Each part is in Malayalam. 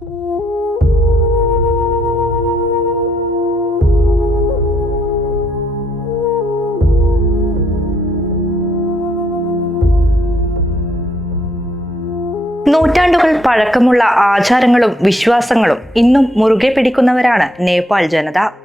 നൂറ്റാണ്ടുകൾ പഴക്കമുള്ള ആചാരങ്ങളും വിശ്വാസങ്ങളും ഇന്നും മുറുകെ പിടിക്കുന്നവരാണ് നേപ്പാൾ ജനത.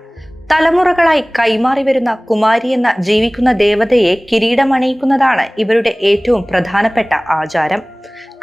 തലമുറകളായി കൈമാറി വരുന്ന കുമാരി എന്ന ജീവിക്കുന്ന ദേവതയെ കിരീടമണിയിക്കുന്നതാണ് ഇവരുടെ ഏറ്റവും പ്രധാനപ്പെട്ട ആചാരം.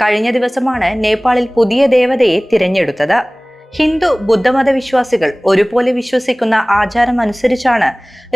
കഴിഞ്ഞ ദിവസമാണ് നേപ്പാളിൽ പുതിയ ദേവതയെ തിരഞ്ഞെടുത്തത്. ഹിന്ദു ബുദ്ധമത വിശ്വാസികൾ ഒരുപോലെ വിശ്വസിക്കുന്ന ആചാരം അനുസരിച്ചാണ്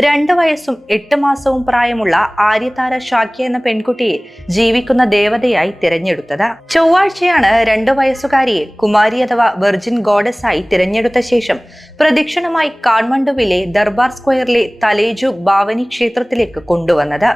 രണ്ട് വയസ്സും എട്ട് മാസവും പ്രായമുള്ള ആര്യതാര ഷാക്യ എന്ന പെൺകുട്ടിയെ ജീവിക്കുന്ന ദേവതയായി തിരഞ്ഞെടുത്തത്. ചൊവ്വാഴ്ചയാണ് രണ്ട് വയസ്സുകാരിയെ കുമാരി അഥവാ വെർജിൻ ഗോഡസ് ആയി തിരഞ്ഞെടുത്ത ശേഷം പ്രദക്ഷിണമായി കാഠ്മണ്ഡുവിലെ ദർബാർ സ്ക്വയറിലെ തലേജു ഭാവനി ക്ഷേത്രത്തിലേക്ക് കൊണ്ടുവന്നത്.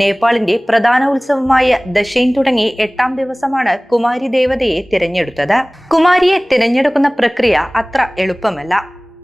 നേപ്പാളിന്റെ പ്രധാന ഉത്സവമായ ദശൈൻ തുടങ്ങി എട്ടാം ദിവസമാണ് കുമാരി ദേവതയെ തിരഞ്ഞെടുത്തത്. കുമാരിയെ തിരഞ്ഞെടുക്കുന്ന പ്രക്രിയ അത്ര എളുപ്പമല്ല.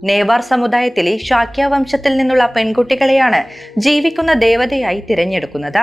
നേവാർ സമുദായത്തിലെ ശാക്യ വംശത്തിൽ നിന്നുള്ള പെൺകുട്ടികളെയാണ് ജീവിക്കുന്ന ദേവതയായി തിരഞ്ഞെടുക്കുന്നത്.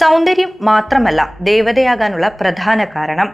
സൗന്ദര്യം മാത്രമല്ല ദേവതയാകാനുള്ള പ്രധാന കാരണം.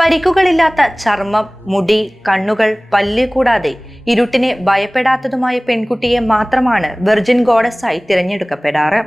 പരിക്കുകളില്ലാത്ത ചർമ്മം മുടി കണ്ണുകൾ പല്ല് കൂടാതെ ഇരുട്ടിനെ ഭയപ്പെടാത്തതുമായ പെൺകുട്ടിയെ മാത്രമാണ് വെർജിൻ ആയി തിരഞ്ഞെടുക്കപ്പെടാറ്.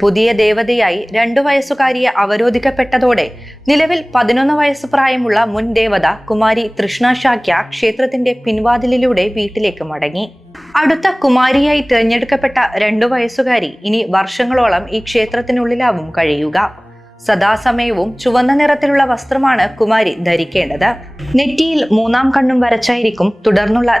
പുതിയ ദേവതയായി രണ്ടു വയസ്സുകാരിയെ അവരോധിക്കപ്പെട്ടതോടെ നിലവിൽ പതിനൊന്ന് വയസ്സ് പ്രായമുള്ള മുൻ ദേവത കുമാരി തൃഷ്ണ ഷാക്യ ക്ഷേത്രത്തിന്റെ പിൻവാതിലിലൂടെ വീട്ടിലേക്ക് മടങ്ങി. അടുത്ത കുമാരിയായി തിരഞ്ഞെടുക്കപ്പെട്ട രണ്ടു വയസ്സുകാരി ഇനി വർഷങ്ങളോളം ഈ ക്ഷേത്രത്തിനുള്ളിലാവും കഴിയുക. സദാസമയവും ചുവന്ന നിറത്തിലുള്ള വസ്ത്രമാണ് കുമാരി ധരിക്കേണ്ടത്. നെറ്റിയിൽ മൂന്നാം കണ്ണും വരച്ചായിരിക്കും തുടർന്നുള്ള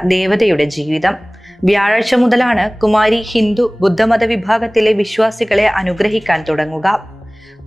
ദേവതയുടെ ജീവിതം. വ്യാഴാഴ്ച മുതലാണ് കുമാരി ഹിന്ദു ബുദ്ധമത വിഭാഗത്തിലെ വിശ്വാസികളെ അനുഗ്രഹിക്കാൻ തുടങ്ങുക.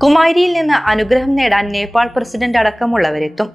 കുമാരിയിൽ നിന്ന് അനുഗ്രഹം നേടാൻ നേപ്പാൾ പ്രസിഡന്റ് അടക്കമുള്ളവരെത്തും.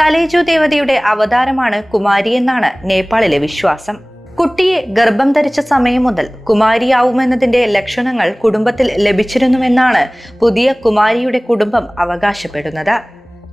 തലേജു ദേവതയുടെ അവതാരമാണ് കുമാരി എന്നാണ് നേപ്പാളിലെ വിശ്വാസം. കുട്ടിയെ ഗർഭം ധരിച്ച സമയം മുതൽ കുമാരിയാവുമെന്നതിന്റെ ലക്ഷണങ്ങൾ കുടുംബത്തിൽ ലഭിച്ചിരുന്നുവെന്നാണ് പുതിയ കുമാരിയുടെ കുടുംബം അവകാശപ്പെടുന്നത്.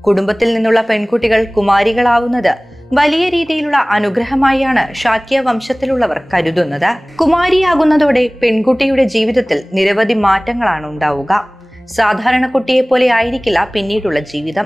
കുടുംബത്തിൽ നിന്നുള്ള പെൺകുട്ടികൾ കുമാരികളാവുന്നത് വലിയ രീതിയിലുള്ള അനുഗ്രഹമായാണ് ഷാക്യ വംശത്തിലുള്ളവർ കരുതുന്നത്. കുമാരിയാകുന്നതോടെ പെൺകുട്ടിയുടെ ജീവിതത്തിൽ നിരവധി മാറ്റങ്ങളാണ് ഉണ്ടാവുക. സാധാരണ കുട്ടിയെ പോലെ ആയിരിക്കില്ല പിന്നീടുള്ള ജീവിതം.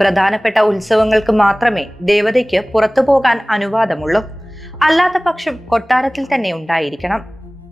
പ്രധാനപ്പെട്ട ഉത്സവങ്ങൾക്ക് മാത്രമേ ദേവതയ്ക്ക് പുറത്തു പോകാൻ അനുവാദമുള്ളൂ. അല്ലാത്ത പക്ഷം കൊട്ടാരത്തിൽ തന്നെ ഉണ്ടായിരിക്കണം.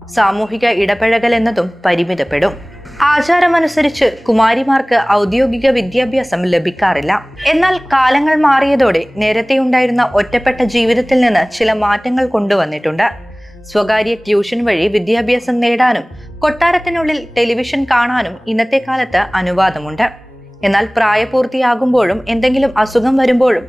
സാമൂഹിക ഇടപഴകൽ എന്നതും പരിമിതപ്പെടും. ആചാരമനുസരിച്ച് കുമാരിമാർക്ക് ഔദ്യോഗിക വിദ്യാഭ്യാസം ലഭിക്കാറില്ല. എന്നാൽ കാലങ്ങൾ മാറിയതോടെ നേരത്തെ ഉണ്ടായിരുന്ന ഒറ്റപ്പെട്ട ജീവിതത്തിൽ നിന്ന് ചില മാറ്റങ്ങൾ കൊണ്ടുവന്നിട്ടുണ്ട്. സ്വകാര്യ ട്യൂഷൻ വഴി വിദ്യാഭ്യാസം നേടാനും കൊട്ടാരത്തിനുള്ളിൽ ടെലിവിഷൻ കാണാനും ഇന്നത്തെ കാലത്ത് അനുവാദമുണ്ട്. എന്നാൽ പ്രായപൂർത്തിയാകുമ്പോഴും എന്തെങ്കിലും അസുഖം വരുമ്പോഴും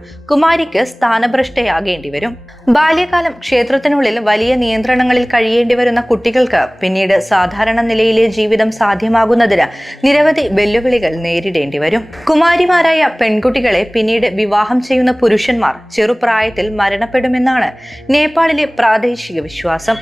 കുമാരിക്ക് സ്ഥാനഭ്രഷ്ടയാകേണ്ടി വരും ബാല്യകാലം ക്ഷേത്രത്തിനുള്ളിൽ വലിയ നിയന്ത്രണങ്ങളിൽ കഴിയേണ്ടി വരുന്ന കുട്ടികൾക്ക് പിന്നീട് സാധാരണ നിലയിലെ ജീവിതം സാധ്യമാകുന്നതിന് നിരവധി വെല്ലുവിളികൾ നേരിടേണ്ടി വരും കുമാരിമാരായ പെൺകുട്ടികളെ പിന്നീട് വിവാഹം ചെയ്യുന്ന പുരുഷന്മാർ ചെറുപ്രായത്തിൽ മരണപ്പെടുമെന്നാണ് നേപ്പാളിലെ പ്രാദേശിക വിശ്വാസം.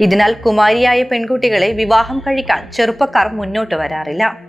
ഇതിനാൽ കുമാരിയായ പെൺകുട്ടികളെ വിവാഹം കഴിക്കാൻ ചെറുപ്പക്കാർ മുന്നോട്ട് വരാറില്ല.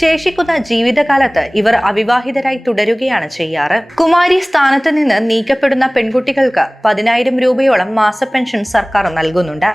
ശേഷിക്കുന്ന ജീവിതകാലത്ത് ഇവർ അവിവാഹിതരായി തുടരുകയാണ് ചെയ്യാറ്. കുമാരി സ്ഥാനത്ത് നിന്ന് നീക്കപ്പെടുന്ന പെൺകുട്ടികൾക്ക് പതിനായിരം രൂപയോളം മാസ പെൻഷൻ സർക്കാർ നൽകുന്നുണ്ട്.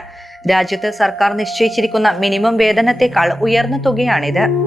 രാജ്യത്ത് സർക്കാർ നിശ്ചയിച്ചിരിക്കുന്ന മിനിമം വേതനത്തെക്കാൾ ഉയർന്ന തുകയാണിത്.